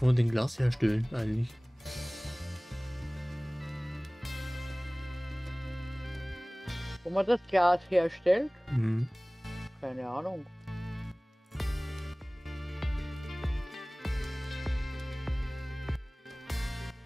kann man den Glas herstellen eigentlich? Wo man das Glas herstellt? Mhm. Keine Ahnung.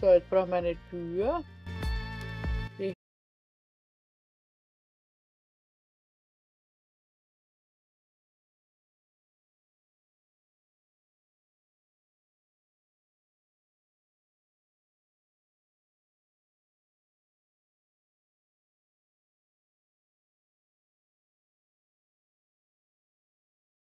So, jetzt brauchen wir eine Tür.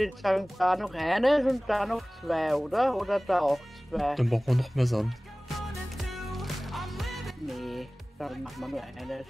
Jetzt sagen, da noch eines und da noch zwei, oder? Oder da auch zwei? Dann braucht man noch mehr Sand. Nee, dann machen wir nur eines.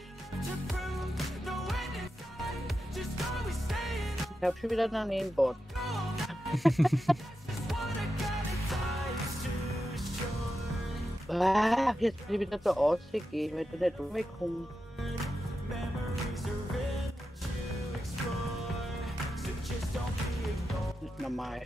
Ich hab schon wieder daneben Bot. Ah, jetzt bin ich wieder da rausgehen, weil du nicht umgekommen. Nicht normal.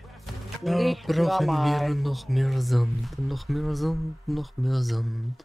Da Nicht brauchen normal. wir noch mehr Sand, noch mehr Sand, noch mehr Sand.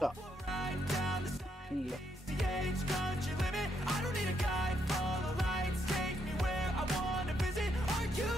So.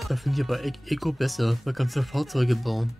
Da finde ich aber E- Eco besser. Da kannst du Fahrzeuge bauen.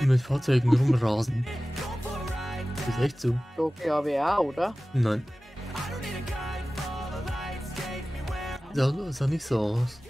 Mit Fahrzeugen rumrasen ist recht zu. So GAWR, oder? Nein. Sah, sah nicht so aus.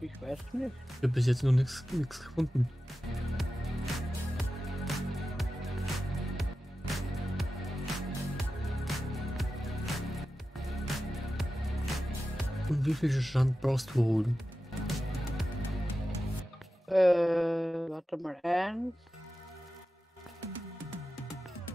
Ich weiß nicht. Ich habe bis jetzt nur nichts gefunden. Und wie viel Stand brauchst du holen? Äh warte mal. Eins.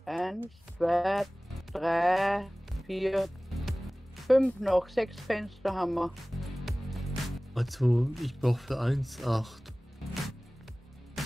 Eins, zwei, drei, vier, fünf noch. Sechs Fenster haben wir. Also, ich brauche für 1,8.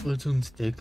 Also ein Stack.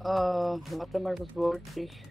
Äh, warte mal, was wollte ich?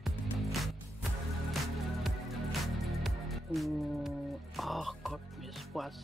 Hm, Ach Gott, mir ist was.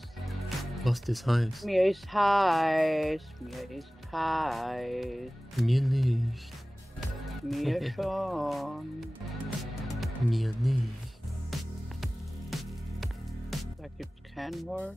Was das heißt. Mir ist heiß, mir ist heiß, Mir nicht. mir schon. Mir nicht. Da gibt's kein Wort.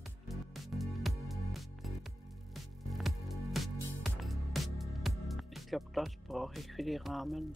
Ich glaube, das brauche ich für die Rahmen.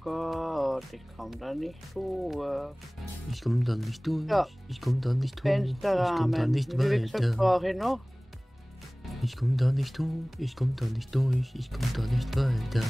Gott, ich komme da nicht durch. Ich komme da nicht durch. Ja. Ich komme da nicht hoch. Ich komme da nicht weiter. brauche ich noch? Ich komme da nicht hoch. Ich komme da nicht durch. Ich komme da nicht weiter.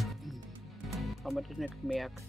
Haben wir das nicht gemerkt?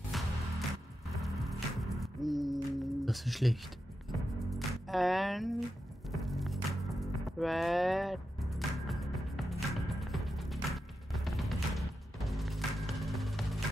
Hm, Das ist schlecht. Ein, zwei,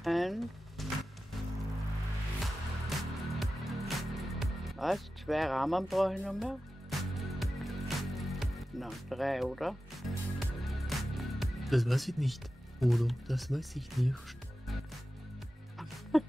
ein, was? Zwei Rahmen brauche ich noch mehr? Na, drei, oder? Das weiß ich nicht. Oder? Das weiß ich nicht.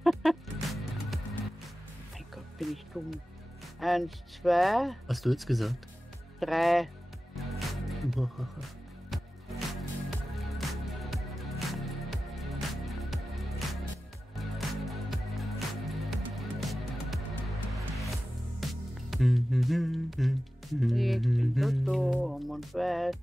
Mein Gott, bin ich dumm. Eins, zwei, Hast du jetzt gesagt? drei.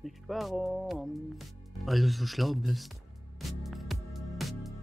Nicht warum. Weil du so schlau bist.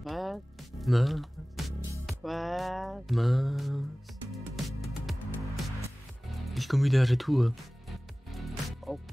Was? Na, Was? was? Ich komme wieder retour.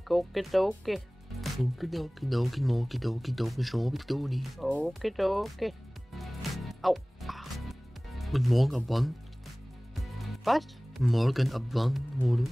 Okidoki. Okidoki, doki, moki, doki, doki, schobik, doni. Okidoki. Au. Und morgen ab wann? Was? Morgen ab wann, oder?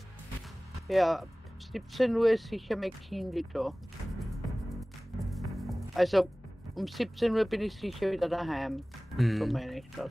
Ja, 17 Uhr ist sicher mein Kind da. Also um 17 Uhr bin ich sicher wieder daheim. So Hm. meine ich das.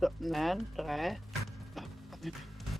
So, nein, drei.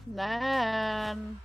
Nein.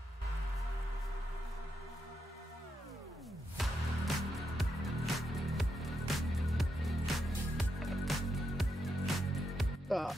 Ja,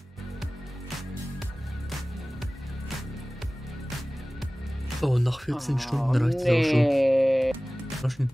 Oh, nach 14 Oh, Stunden reicht es auch schon. nee. Waschen.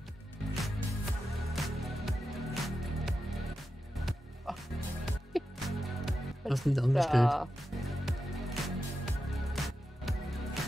Hast nicht angestellt.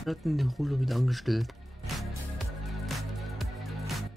Wir hatten den Holo wieder angestellt.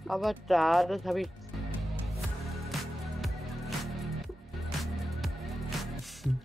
Aber da, das habe ich.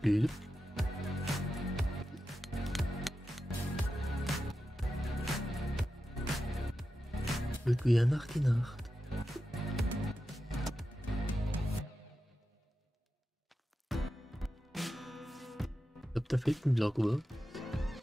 Bild. Wieder Nacht die Nacht. Ich glaube, da fehlt ein Block, oder?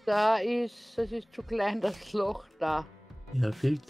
Da ist, das ist zu klein, das Loch da. Ja, fehlt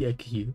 die Ecke hier.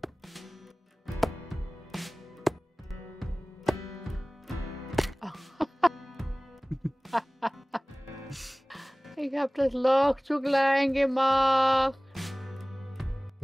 Ich habe das Loch zu klein gemacht.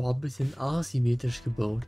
War ein bisschen asymmetrisch gebaut.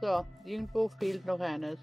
So, irgendwo fehlt noch eines.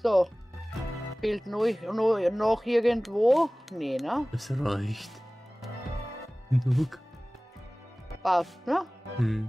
So. Fehlt noch, noch, noch irgendwo? Nee, ne? Das reicht. Genug. Passt, ne? Hm.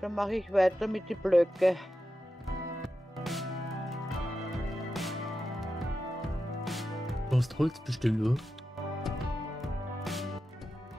Dann mache ich weiter mit die Blöcke. Du hast Holz bestimmt, oder?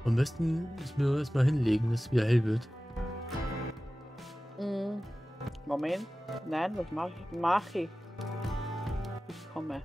Am besten ist mir erstmal hinlegen, dass es wieder hell wird. Mm, Moment. Nein, was mache ich? Mache ich. Ich komme.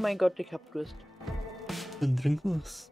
Mein Gott, ich hab Durst. Dann trink was.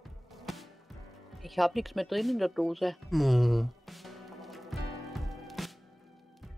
Ich hab nichts mehr drin in der Dose. Oh.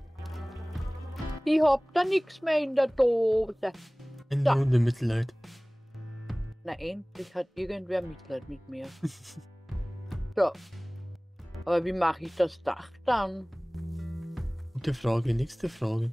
Ich hab da nichts mehr in der Dose. Eine Ja. Runde Mitleid. Na endlich hat irgendwer Mitleid mit mir. so. Aber wie mache ich das Dach dann? Gute Frage, nächste Frage.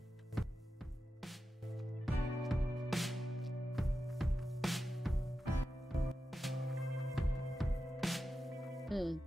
Hm.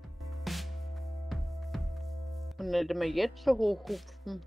Und nicht einmal jetzt so hochhupfen.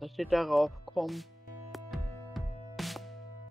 Dass ich darauf komme.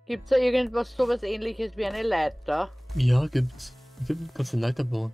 Gibt's da irgendwas sowas ähnliches wie eine Leiter? Ja, gibt's. Gibt- Kannst du eine Leiter bauen.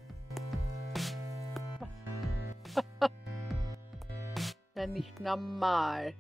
Ja, nicht normal.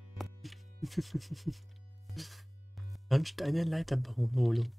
Kannst eine Leiter bauen, Holo.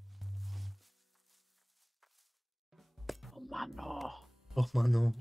Oh Mann, oh. Och Mano.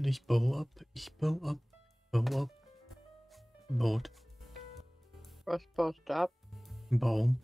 Und ich baue ab, ich baue ab, baue ab. Baut. Was baust du ab? Baum.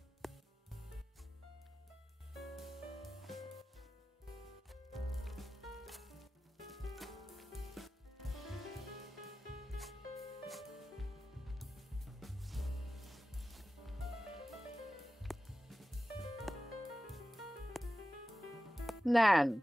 Nein,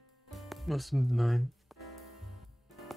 Was? Nein.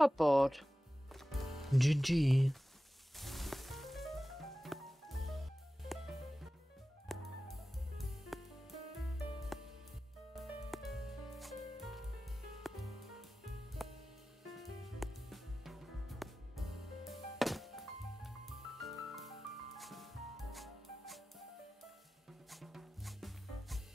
Verbaut. GG.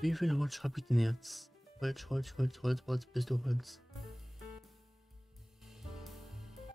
Wie viel Holz habe ich denn jetzt? Holz, Holz, Holz, Holz, Holz, bist du Holz?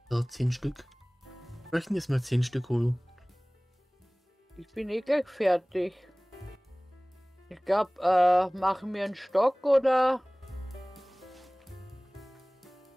So, 10 Stück. Rechnen jetzt mal 10 Stück, Holo. Ich bin eh gleich fertig. Ich glaube, äh, machen wir einen Stock oder?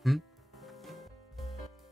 Hm?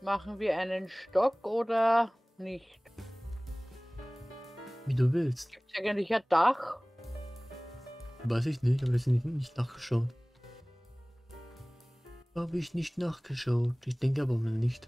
Machen wir einen Stock oder nicht? Wie du willst. Gibt's eigentlich ein Dach? Weiß ich nicht, aber ich nicht, nicht nachgeschaut. Habe ich nicht nachgeschaut. Ich denke aber mal nicht.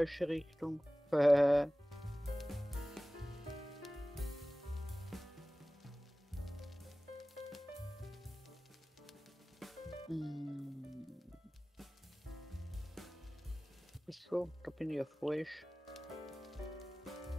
Falsche Richtung. Hm. Wieso? Da bin ich ja falsch.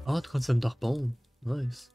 Ah, du kannst ein Dach bauen. Nice.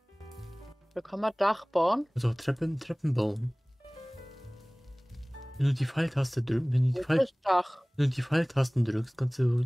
Da kann man Dach bauen. Also Treppen, Treppen bauen. Wenn du die Pfeiltaste drückst, wenn du die, ist Pfeil, das Dach? wenn du die Pfeiltasten drückst, kannst du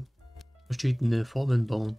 verschiedene Formen bauen.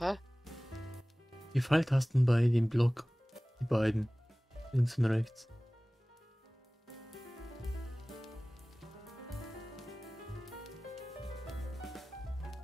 Hä? Die Pfeiltasten bei dem Block. Die beiden. Links und rechts.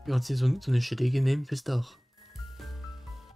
Du kannst dir so, so eine Schräge nehmen fürs Dach.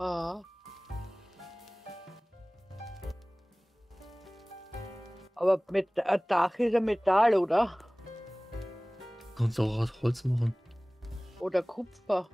Ah. Aber mit ein Dach ist ja Metall, oder? Du kannst auch aus Holz machen. Oder Kupfer.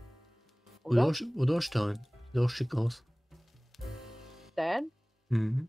Oder, Oder? Oder Stein. Sieht auch schick aus. Stein? Mhm.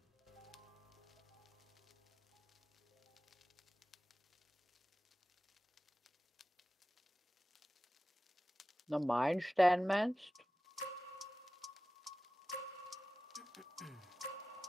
Normalen Stein meinst?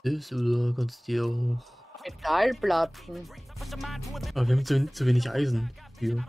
Das oder kannst du dir auch. Metallplatten. Aber wir haben zu, zu wenig Eisen für. Hm.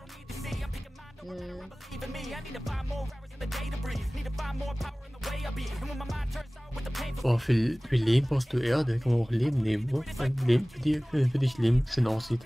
Oh, für, für Lehm brauchst du Erde. Kann man auch Lehm nehmen, oder? Ein Lehm, für, die, für, für dich Lehm schön aussieht.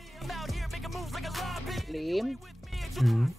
Lehm. Mhm.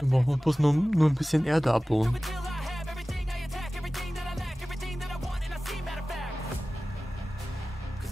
Wir brauchen bloß nur, nur ein bisschen Erde abbauen.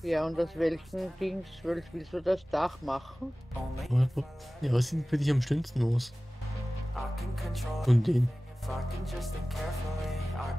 Ja, und aus welchen Dings willst du das Dach machen? Ja, was sieht für dich am schönsten aus? Von denen.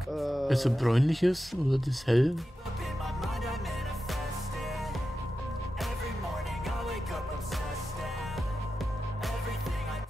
Äh, Das so bräunliches oder das hell?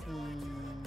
hm.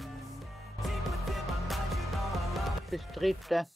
Das dritte.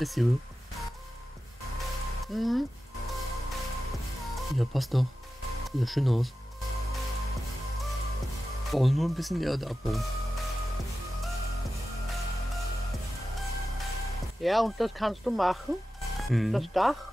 Das hier. Mhm. Ja, passt doch. Sieht ja schön aus. Brauchen nur ein bisschen Erde abbauen. Ja, und das kannst du machen. Mhm. Das Dach.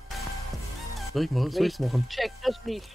Soll ich mal, soll ich's machen? Check das nicht.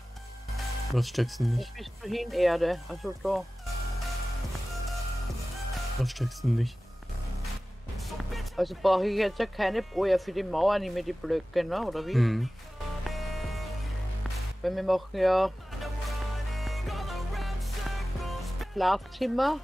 Was steckst du nicht? bist du hin, Erde? Also da. Was steckst du nicht? Also brauche ich jetzt ja keine. Oh ja, für die Mauer nehme ich die Blöcke, ne? Oder wie? Mhm. Weil wir machen ja Schlafzimmer.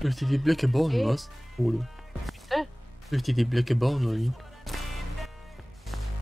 Durch die die Blöcke bauen, Okay. oder was? Oder? Bitte? Durch die die Blöcke bauen, oder wie?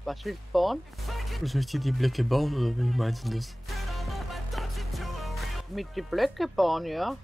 Was willst du bauen? Durch die die Blöcke bauen, oder wie meinst du das? Mit die Blöcke bauen, ja.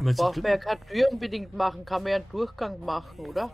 Meinst Braucht man ja keine Tür unbedingt machen, kann man ja einen Durchgang machen, oder?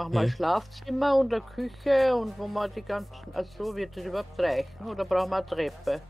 Machen wir ein Ja. Schlafzimmer und eine Küche und wo man die ganzen. Also so wird das überhaupt reichen oder brauchen wir eine Treppe?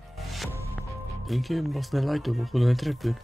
ich denke, du brauchst eine Leiter hoch oder eine Treppe.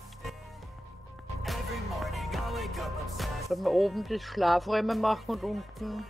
Wenn wir oben die Schlafräume machen und unten.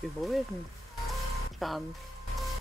Wie wo ist denn? Sand.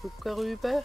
Zuckerrübe.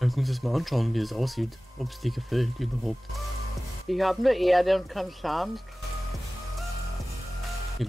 Dann kannst du es mal anschauen, wie es aussieht. Ob es dir gefällt überhaupt. Ich habe nur Erde und kein Sand.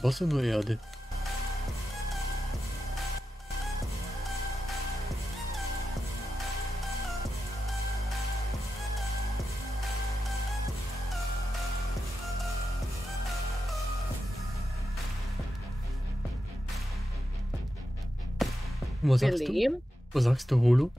Brauchst du nur Erde. Was sagst du? Was sagst du, Holo?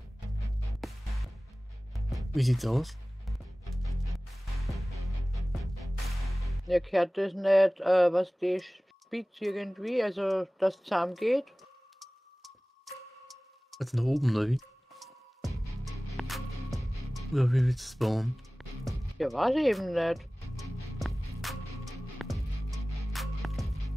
Wie sieht's aus? Ja, gehört das nicht, äh, was die spitz irgendwie, also das zusammengeht? Also nach oben, oder wie? Oder wie willst du es bauen? Ja, weiß ich eben nicht.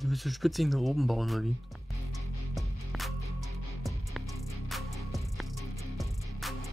Du willst du spitzig nach oben bauen, oder wie?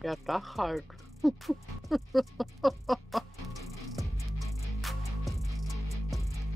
Ja, Dach halt.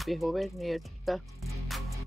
Wie hoch ist denn jetzt da?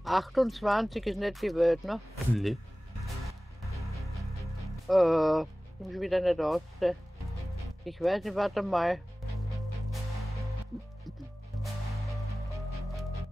28 ist nicht die Welt, ne? Nee. Äh, ich wieder nicht aus. Ich weiß nicht, warte mal.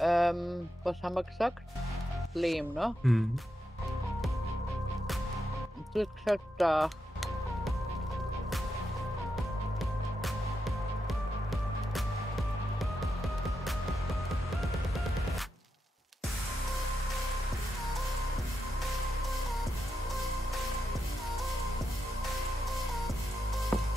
Ähm, was haben wir gesagt? Lehm, ne? Hm. Und du hast gesagt, da.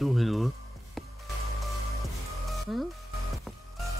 So hin, oder? Hm?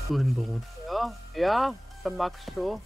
So hinbauen. Ja, ja, dann magst du so.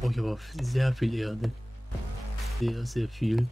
Brauche ich aber sehr viel Erde. Sehr, sehr viel.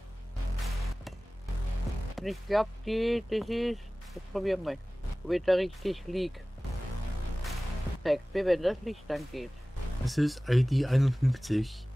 Und ich glaube, die, das ist. Jetzt probieren wir mal, ob ich da richtig lieg. Zeigt mir, wenn das Licht angeht. Das ist ID 51.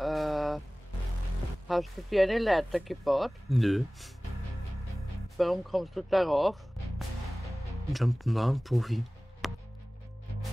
Äh, hast du dir eine Leiter gebaut? Nö. Warum kommst du darauf? Jump'n'Run Profi.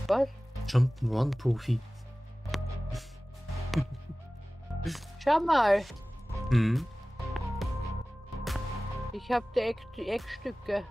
Was? Jump'n'Run Profi. Schau mal, Hm. Ich habe die, Eck, die Eckstücke.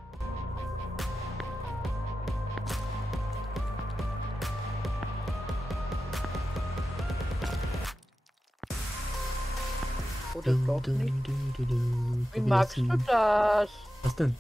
Oder Dum, doch nicht? dum, dum. Wie magst das du das? Was denn?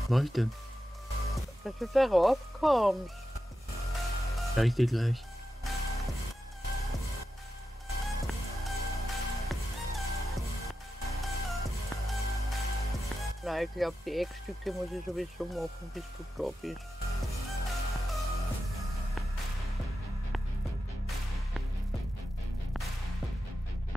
Was mach ich denn? Dass du darauf kommst. Sag ich dir gleich. Nein, ich glaube, die Eckstücke muss ich sowieso machen, bis du da bist.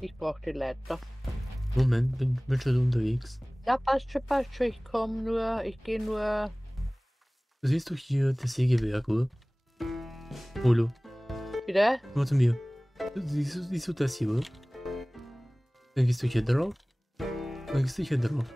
Ich brauche die Leiter. Moment, bin, bin schon unterwegs. Ja, passt schon, passt schon. Ich komme nur, ich gehe nur. Du siehst doch hier das Sägewerk, oder? Holo, Bitte? mal zu mir. Du Siehst du, siehst du das hier, oder? Dann gehst du hier drauf. Du hier drauf.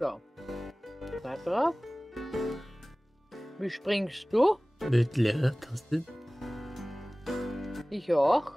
So. Drauf. Wie springst du? Mit leerer Taste. Ich auch.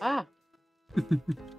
Ah.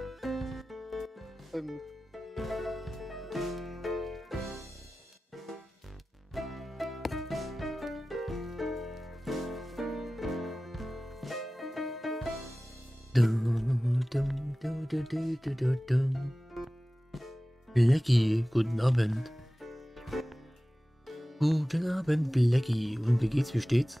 Und wie steht's?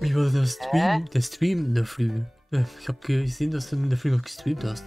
Wie war der Stream, der Stream in der Früh? Ja, Ich hab gesehen, dass du in der Früh noch gestreamt hast.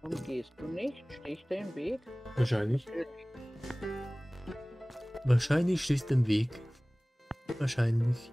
Warum gehst du nicht? Steh ich da im Weg? Wahrscheinlich. Wahrscheinlich stehst du im Weg. Wahrscheinlich.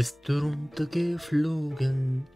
Bist du runtergeflogen.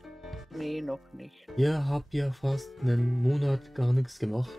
Nee, noch nicht. Ja, hab ja fast einen Monat gar nichts gemacht.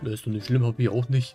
Das ist doch nicht schlimm, hab ich auch nicht.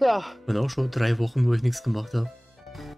So, Waren auch schon drei Wochen, wo ich nichts gemacht habe.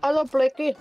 hallo Blackie.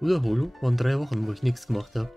Oder Holo? Waren drei Wochen, wo ich nichts gemacht habe.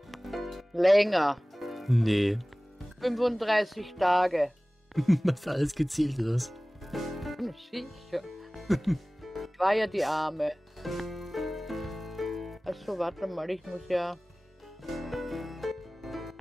Länger. Nee. 35 Tage. Hast alles gezählt, oder was? Sicher. Ich war ja die Arme. Also, warte mal, ich muss ja.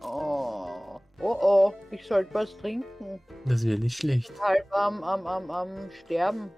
Oh. Oh oh, ich sollte was trinken. Das wäre nicht schlecht. Halb am, am, am, am Sterben.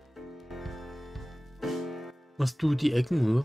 Machst du die Ecken, oder?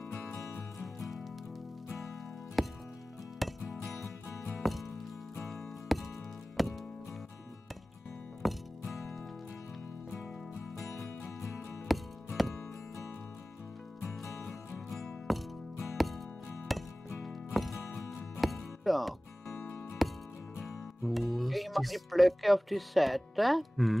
Blöcke auf die Seite. Hm.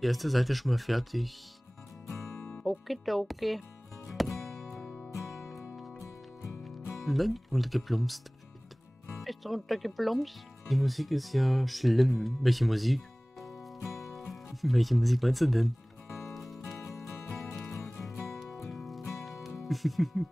Die erste Seite ist schon mal fertig. Okidoki. Nein, runtergeplumpst. Ist runtergeplumpst. Die Musik ist ja schlimm. Welche Musik? Welche Musik meinst du denn?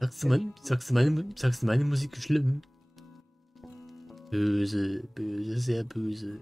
sagst, du mein, sagst, du meine, sagst du meine Musik ist schlimm? Böse, böse, sehr böse.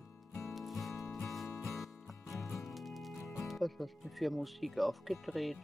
Was hast du für Musik aufgedreht?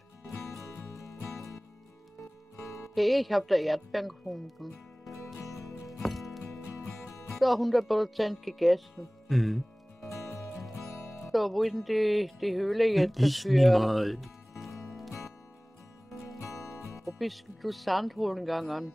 Hey, ich habe da Erdbeeren gefunden. Ja, 100% gegessen. Mhm. So, wo ist denn die, die Höhle jetzt Ich dafür? mal. Wo bist du Sand holen gegangen?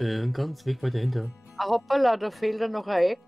Äh, ganz weg weiter hinter. Ah, hoppala, da fehlt ja noch ein Eck.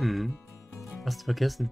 Mhm. Hast du vergessen.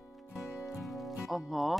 Aha.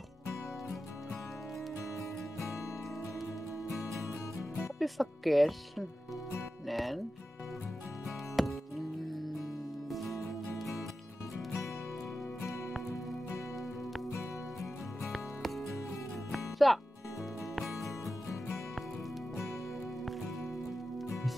Hab ich vergessen? Nein.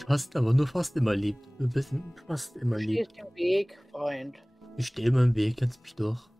Fast, aber nur fast immer lieb. Du bist fast immer du lieb. stehst im Weg, Freund. Ich stehe immer im Weg, kennst mich doch.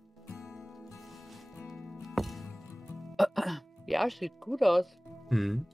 Ja, sieht gut aus. Mhm.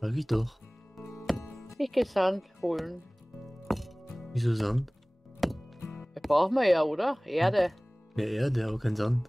Sag ich doch. Ich geh Sand holen. Wieso Sand? Ja, brauchen wir ja, oder? Erde. Eine Erde, aber kein Sand.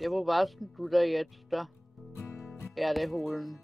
Ja, wo warst denn du da jetzt da? Erde holen.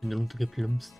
Bin runtergeplumpst.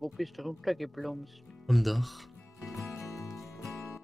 Wo bist du runtergeplumpst? Vom Dach.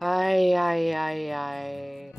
Ei, ei, ei, ei.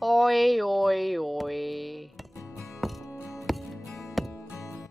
Oi, oi, oi.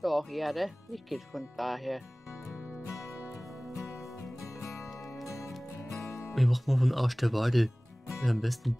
Doch, Erde. Ich gehe von daher. Wir machen mal von Arsch der Weide. Ja, am besten.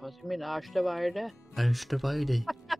Was ist mit Arsch der Walde? Arsch der Weide.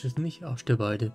Mensch, ist nicht Arsch der Weide.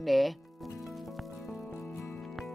Nee,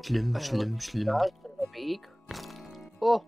Schlimm, Ja, schlimm, schlimm. da ist der Weg. Oh,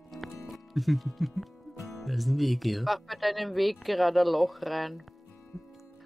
Da ist ein Weg, ja. mach bei deinem Weg gerade ein Loch rein.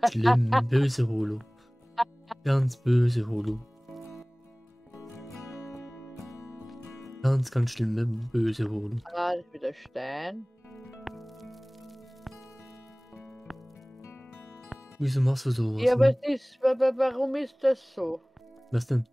Schlimm, böse Holo. Ganz böse Holo. Ganz, ganz schlimme, böse Holo. Ah, das ist wieder Stein. Wieso machst du sowas? Ja, aber hm? es ist, wa- wa- warum ist das so? Was denn?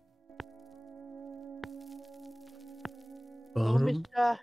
Warum Warum? ist da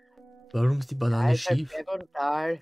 Warum ist die Banane Alter, schief? Tal?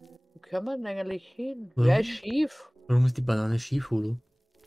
Wo kann man eigentlich hin? Warum? Wer ist schief? Warum ist die Banane schief, Holo?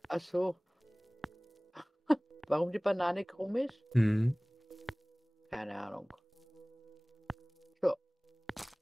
Ach so. Warum die Banane krumm ist? Hm. Keine Ahnung.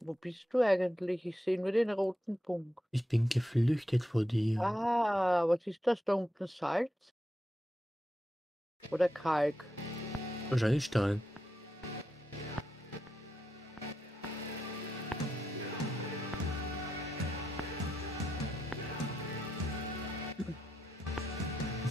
Wo bist du eigentlich? Ich sehe nur den roten Punkt. Ich bin geflüchtet vor dir. Ah, was ist das da unten? Salz? Oder Kalk? Wahrscheinlich Stein.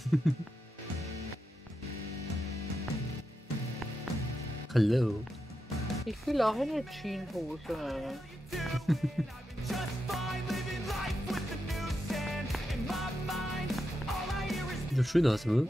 Hallo. Ich will auch eine Jeanshose. Sieht doch schön aus, oder?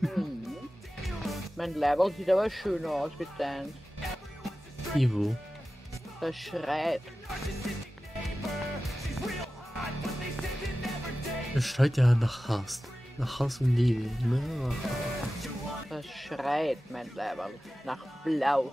Mhm. Mein Leiberl sieht aber schöner aus wie deins. Ivo. Das schreit. Das schreit ja nach Hass. Nach Hass und Liebe. Na, Das schreit, mein Leiberl. Nach Blau.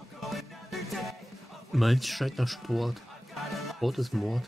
Meins schreit nach Sport. Sport ist Mord.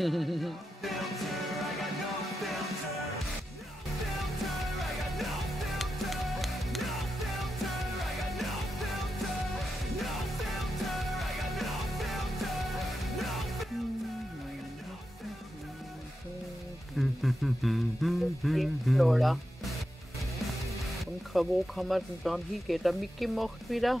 Und wo kann man denn dann hingehen? Der Mickey macht wieder.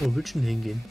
Wo willst du denn hingehen?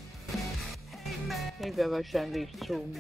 Ich werde wahrscheinlich zum,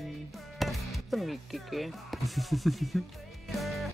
zum Mickey gehen.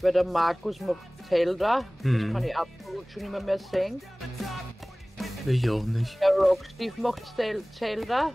Weil der Markus macht Zelda. Das Mhm. kann ich absolut schon immer mehr sehen. Ich auch nicht. Der Rocksteve macht Zel Zelda.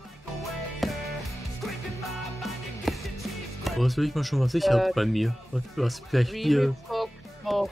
Was will ich mal schon, was ich Äh, hab bei mir? Was, was vielleicht hier. Remix Fox macht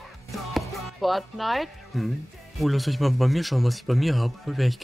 Fortnite. Hm? Oh, lass euch mal bei mir schauen, was ich bei mir habe. Nee, ich,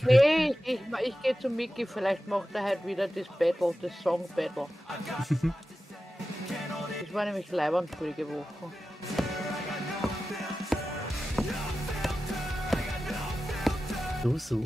ich, ich gehe zu Mickey, vielleicht macht er halt wieder das Battle, das Song Battle. das war nämlich leibend vorige Woche. So, so.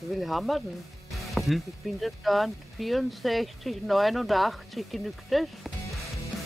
Wie viel haben wir denn? Hm? Ich bin da dran 64, 89, genügt das?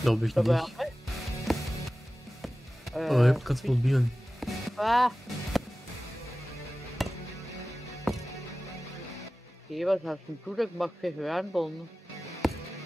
Glaube ich Dabei nicht. wir. Aber Äh, ja, kannst probieren. ah. Okay, was hast denn du da gemacht für Hörndeln?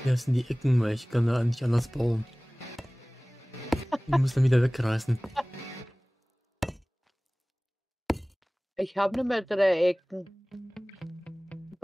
Hier sind die Ecken, weil ich kann da nicht anders bauen. Ich muss dann wieder wegreißen. Ich habe nicht mehr drei Ecken.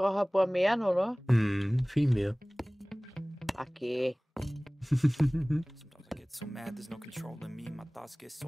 Brauche ein paar mehr, noch, oder? Hm, viel mehr. Okay,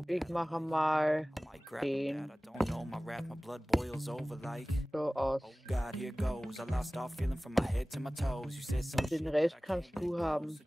ich mache mal den. so aus. Oh God, here goes. I lost all feeling from my head to my toes. You said some Den Rest kannst du haben.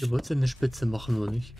Du wolltest eine Spitze machen, oder nicht?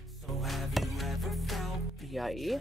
Ja, eh.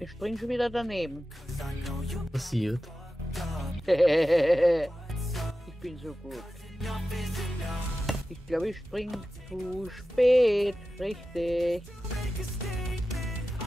Ich spring schon wieder daneben. Passiert. ich bin so gut. Ich glaube, ich spring zu spät. Richtig.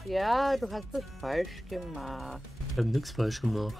Ja, du hast das falsch gemacht. Ich habe nichts falsch gemacht.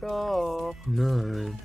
Doch, Nein.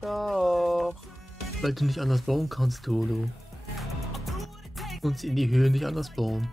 doch. Weil du nicht anders bauen kannst, Tolo. Und in die Höhe nicht anders bauen.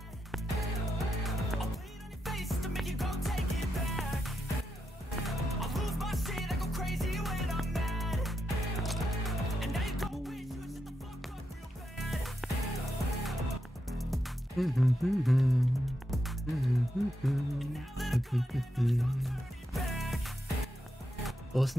Sind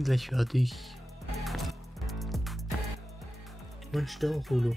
gleich fertig. Mein Stau, Holo.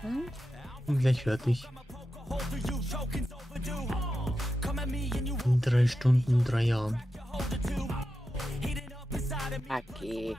Hm? Bin gleich fertig. In drei Stunden, drei Jahren. Okay.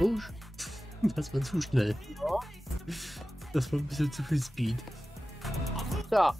Oh, das war zu schnell. Ja. Das war ein bisschen zu viel Speed. So.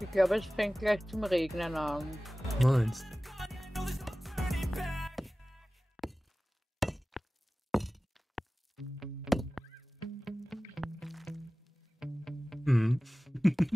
Ich glaube, es fängt gleich zum Regnen an. Meinst? Hm.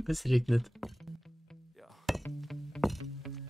Es regnet. Yeah.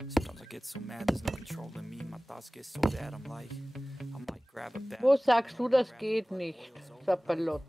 Sometimes I get so mad, there's no controlling me. My thoughts get so bad, I'm like, I might grab a bat. Wo sagst du, das geht nicht, Sapperlot?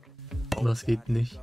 Was geht nicht?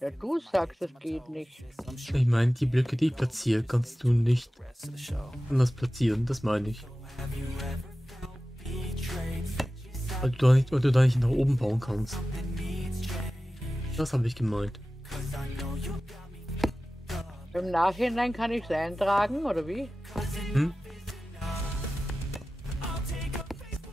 Ja, du sagst, es geht nicht. Ich meine, die Blöcke, die ich platziere, kannst du nicht anders platzieren. Das meine ich. Weil du da nicht, weil du da nicht nach oben bauen kannst. Das habe ich gemeint. Im Nachhinein kann ich es eintragen, oder wie? Hm?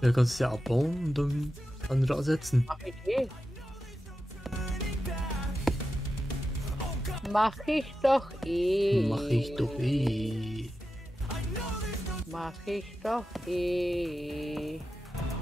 Ja, kannst es ja abbauen und dann andere ersetzen. Mach ich eh. Mach ich doch eh. Mach ich doch eh. Mach ich doch eh.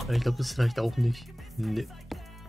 Ich glaube, das reicht auch nicht. Nee,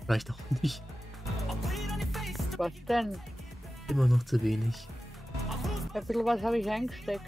reicht auch nicht. Was denn? Immer noch zu wenig. Ein bisschen was habe ich eingesteckt.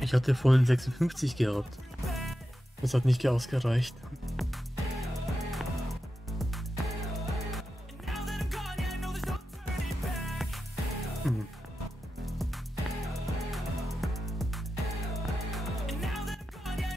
Ich hatte vorhin 56 gehabt. Das hat nicht ausgereicht. Hm.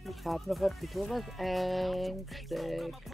Ich habe noch ein bisschen was eingesteckt.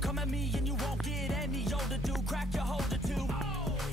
Come at me and you won't get any older, dude. Crack your holder too.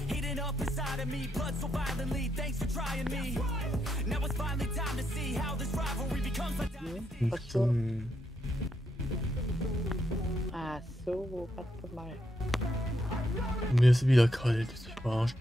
Heating up inside of me, blood so violently. Thanks for trying me. Now it's finally time to see how this rivalry becomes a? Ach Und, so. Ach so, warte mal. mir ist wieder kalt. Ich verarschen.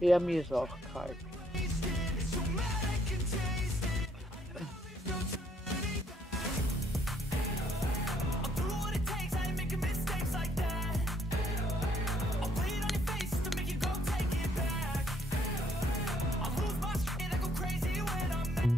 Ja, mir ist auch kalt.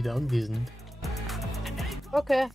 Wieder anwesend. Okay.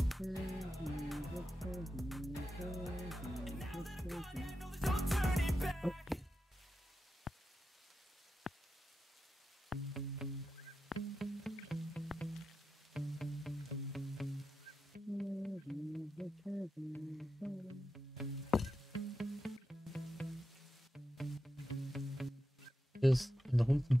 Nach unten.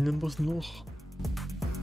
Fehlen bloß noch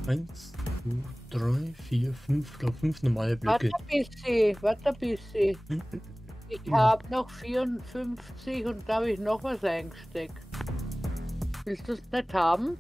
eins, zwei, drei, vier, fünf, ich glaube fünf normale Warte Blöcke. ein bisschen, warte ein bisschen. Ich habe noch 54 und da habe ich noch was eingesteckt. Willst du es nicht haben?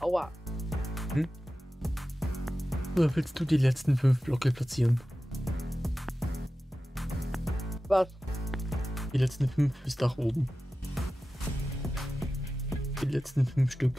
Aua. Oder willst du die letzten fünf Blöcke platzieren? Was? Die letzten fünf bis nach oben. Die letzten fünf Stück.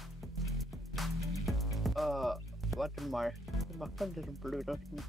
Warte mal. Wie macht man das so blödersten?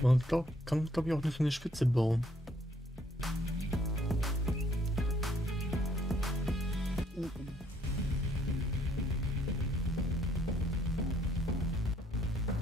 Man glaub, kann, glaube ich, auch nicht so eine Spitze bauen. Mhm.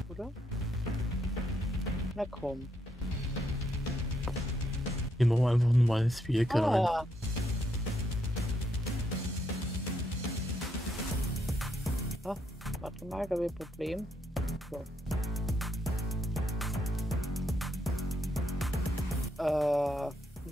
Oder? Na komm. Hier machen wir einfach ein normales Viereck rein. Ah. Ah, warte mal, da habe ich ein Problem. So. Äh,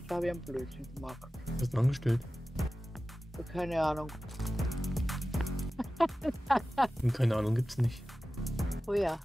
da habe ich einen Blödsinn gemacht. Was ist denn angestellt? Keine Ahnung. Und keine Ahnung, gibt's nicht. Oh ja.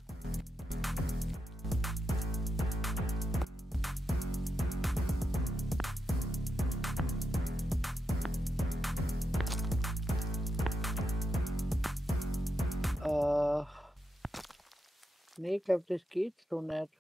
Glaube, das geht so nicht.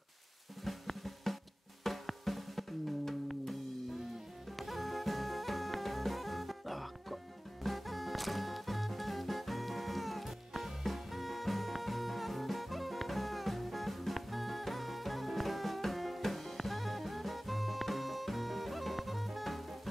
Hm. Ach Gott.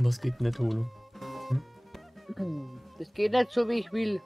Was geht nicht, Holo? Das geht nicht so, wie ich will.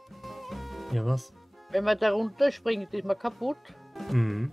Ja, was? Wenn man da runter springt, ist man kaputt. Mhm.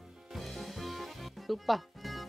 Super.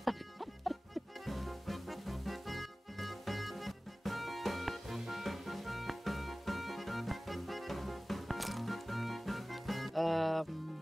ähm,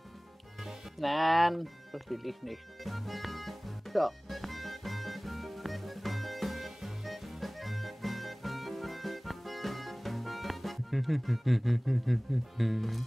nein, das will ich nicht. So.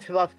Was.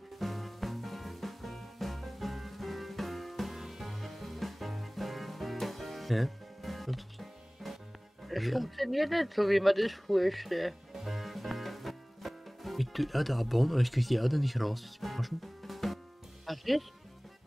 ja? Es Ja. funktioniert nicht so, wie man das vorstellt. Ich tu Erde abbauen, aber ich krieg die Erde nicht raus. Was ist?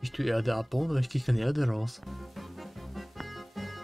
Ich tu Erde abbauen, aber ich krieg keine Erde raus.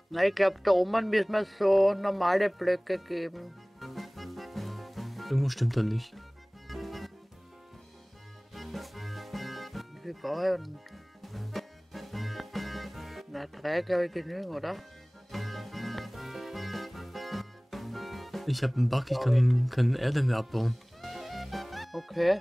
Na, ich glaube, da oben müssen wir so normale Blöcke geben. Irgendwo stimmt da nicht. Ich denn? Na, drei glaube ich genügen, oder? Ich habe einen Bug, ich kann keine Erde mehr abbauen. Okay.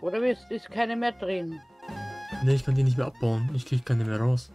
Oder ist, ist keine mehr drin? Ne, ich kann die nicht mehr abbauen. Ich krieg keine mehr raus.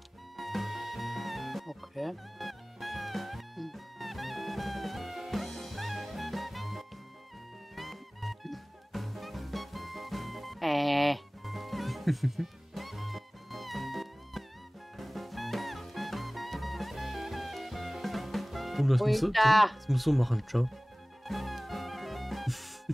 Ist da? das musst du machen, ciao.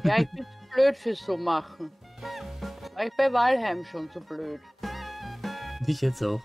Ja, ich bin zu blöd fürs so machen. War ich bei Walheim schon so blöd. Dich jetzt auch.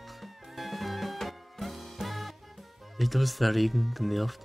Ich glaube, es ist der Regen genervt.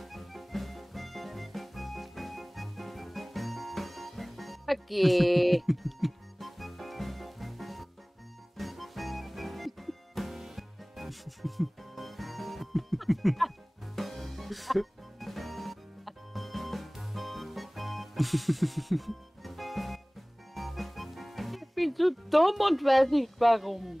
Warum.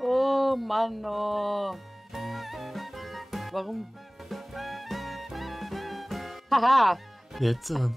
Oh Mann, oh. Warum? Haha, Jetzt, äh,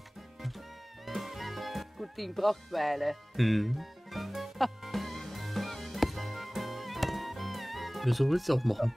gut Ding braucht Weile. hm. Ja, so willst du auch machen.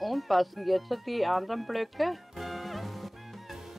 Und passen jetzt die anderen Blöcke?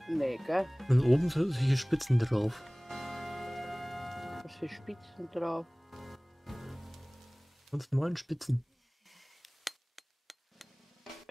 Nee, gell? Und oben sind solche Spitzen drauf. Was für Spitzen drauf. Ganz normalen Spitzen.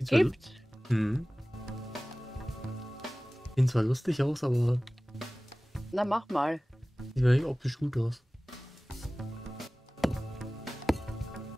Zwar, Gibt's? hm. Sehen zwar lustig aus, aber Na, mach mal. sieht eigentlich optisch gut aus.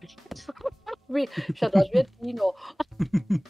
Wie, schaut aus wie ein Dino.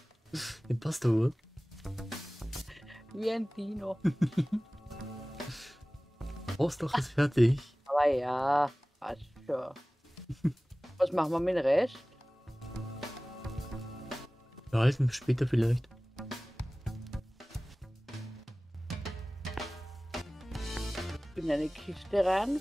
Den passt doch, oder? Wie ein Dino. Hausdach ist fertig. Aber ja, passt schon. Was machen wir mit dem Rest? Behalten wir später vielleicht. In eine Kiste rein,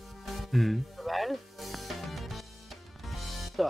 Hm. weil. So,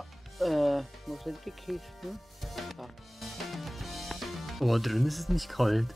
äh, wo sind die Kisten? Aber drin ist es nicht kalt.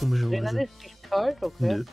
Komischerweise. ist nicht kalt, okay. Nö.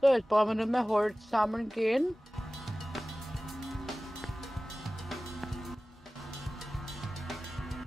So, jetzt brauchen wir nur mehr Holz sammeln gehen.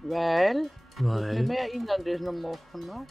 Weil, ich Weil. nicht mehr erinnern, das noch machen, ne?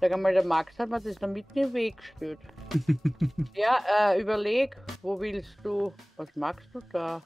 Sag einmal, der Max hat mir das da mitten im Weg gestellt. ja, äh, überleg, wo willst du, was magst du da?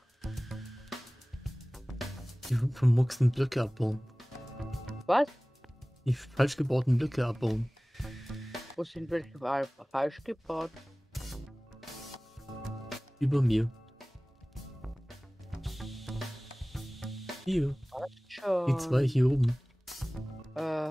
Die vermucksten Blöcke abbauen. Was? Die falsch gebauten Blöcke abbauen. Wo sind welche fa- falsch gebaut? Über mir. Hier. Die zwei hier oben. Äh,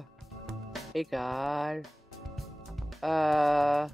egal. Äh.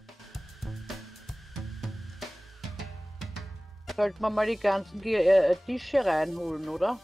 Sollten wir mal die ganzen äh, Tische reinholen, oder?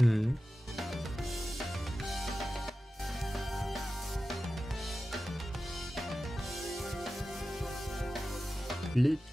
Hm. Blitz.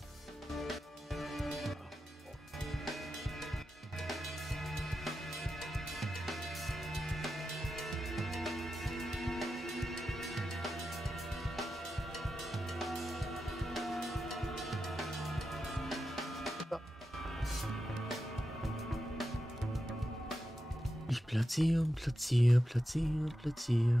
Platziere, platziere, platziere.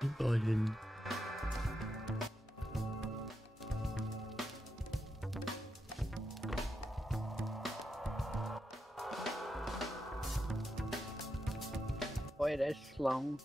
Überall hin. Boah, der ist lang.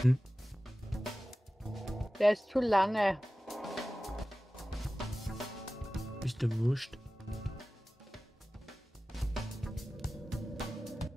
Hm? Der ist zu lange. Ist der wurscht.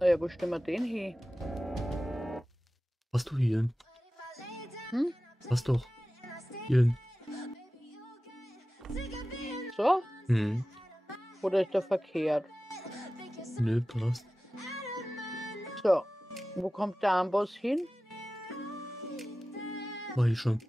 Naja, wo stellen wir den hin? Was du hier? Hm? Was doch? Hier. So? Hm. Oder ist der verkehrt? Nö, passt. So. Wo kommt der Amboss hin? War ich schon.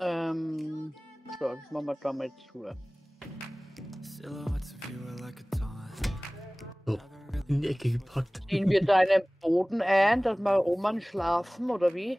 Ähm. So, das machen wir da mal zu. Silhouettes in die Ecke gepackt. Ziehen wir da einen Boden ein, dass wir oben schlafen oder wie?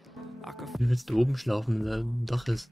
Wie willst du oben schlafen, wenn da ein Dach ist?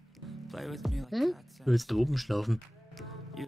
Hm? Wie willst du oben schlafen?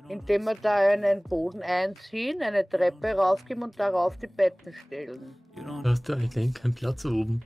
Indem wir da einen Boden einziehen, eine Treppe raufgeben und darauf die Betten stellen. Da hast du eigentlich keinen Platz oben.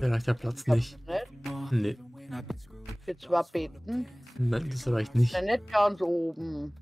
Da reicht der Platz nicht. Nicht? Nee, Für zwei Betten. nein, das reicht nicht. Nein, nicht ganz oben.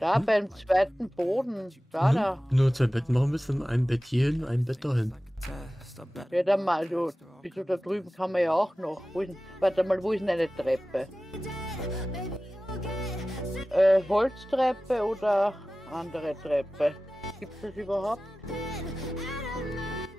Da beim zweiten Boden. Da, da. Wenn du zwei Betten machen willst, dann ein Bett hier hin, ein Bett dahin. Ja, dann mal so. Wieso da drüben kann man ja auch noch. Wo ist, warte mal, wo ist denn eine Treppe? Äh, Holztreppe oder andere Treppe? Gibt es das überhaupt?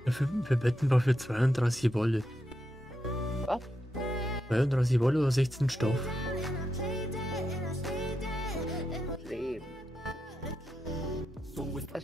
Für, für Betten war für 32 Wolle. Was? 32 Wolle oder 16 Stoff.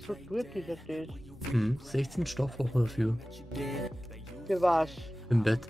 Tut dieser das. Hm, 16 Stoff braucht man dafür. Für was? Im Bett.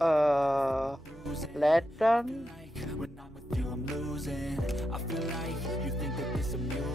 Äh, Leitern.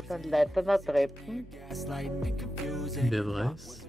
Dann Leitern nach Treppen. Wer weiß.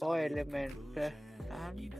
Bauelemente. Dann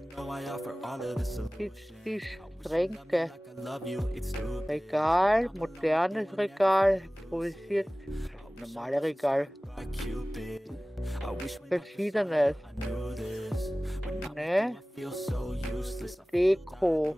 gibt's die Schränke. Regal, modernes Regal, improvisiert, normale Regal. Verschiedenes. Ne? Deko.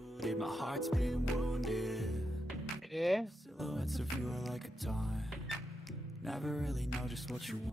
Okay.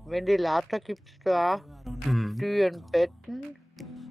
Ventilator gibt's da. Hm. Türen, Betten.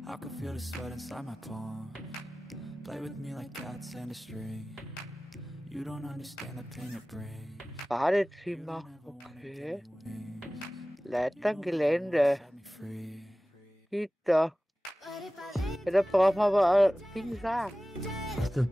I can feel the sweat inside my palm. Badezimmer. Okay. Leitern, Gelände. Set me free. Gitter. Ja, da brauchen wir aber ein Ding auch. Was denn?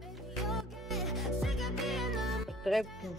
Treppen.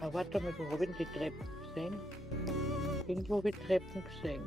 Aber warte mal, wo habe ich die Treppen gesehen? Irgendwo habe ich Treppen gesehen.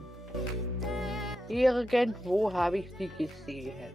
Irgendwo habe ich sie gesehen.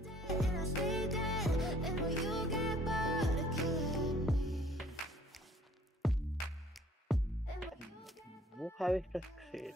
Wo habe ich das gesehen?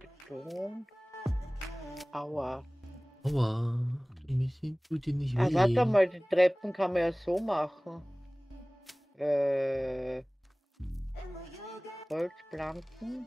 Beton. Aua. Aua. Bisschen tut dir nicht Ah, weh. warte mal, die Treppen kann man ja so machen. Äh, Holzplanken.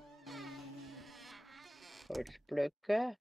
Holzblöcke.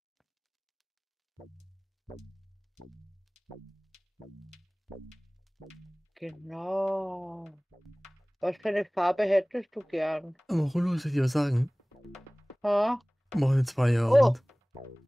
Genau. Was für eine Farbe hättest du gern? Aber Rollo, soll ich dir was sagen? Ha? Mach in zwei Oh. Jahren.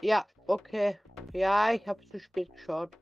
Ja, okay. Ja, ich habe zu spät geschaut.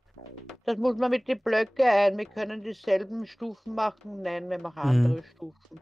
Das muss man mit den Blöcke ein. Wir können dieselben Stufen machen. Nein, wir machen Mhm. andere Stufen.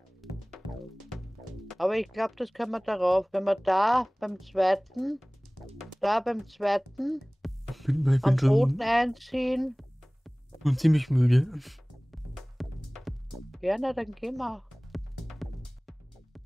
Aber ich glaube, das kann man darauf. Wenn man da beim zweiten, da beim zweiten Ich bin, ich am bin Boden einziehen. schon ziemlich müde. Na, dann gehen wir.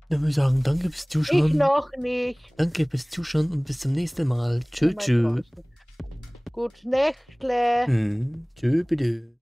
Dann würde ich sagen, danke fürs Ich Zuschauen. noch nicht. Danke fürs Zuschauen und bis zum nächsten Mal. Tschö, Oh tschö. Gott. Gut Nächtle. Hm, tschö, bitte.